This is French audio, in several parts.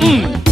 嗯。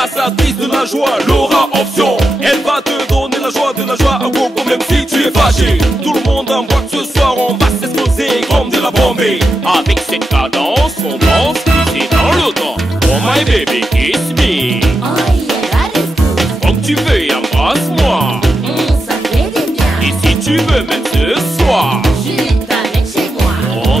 de la joie, Laura Option. Elle va te donner la joie de la joie, à gros problème si tu es fâché. Tout le monde en boîte ce soir, on va s'exposer comme de la bombée. Avec cette cadence, on pense c'est dans le temps. Oh my baby, kiss me. Oh yeah, that tu veux, embrasse-moi. Mm, ça fait des bien. Et si tu veux, même ce soir. Je t'amène chez moi. On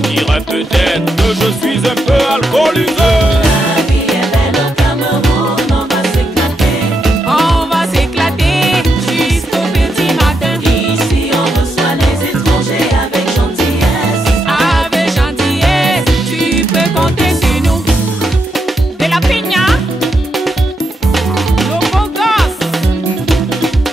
dirait peut-être que je suis.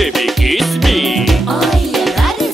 Baby, kiss me Oh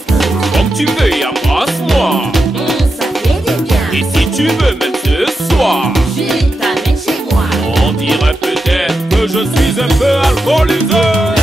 good. Comme tu veux, embrasse-moi Mm, ça fait du bien. Et si tu veux, même ce soir Je t'amène chez moi. On dirait peut-être que je suis un peu alcoolisé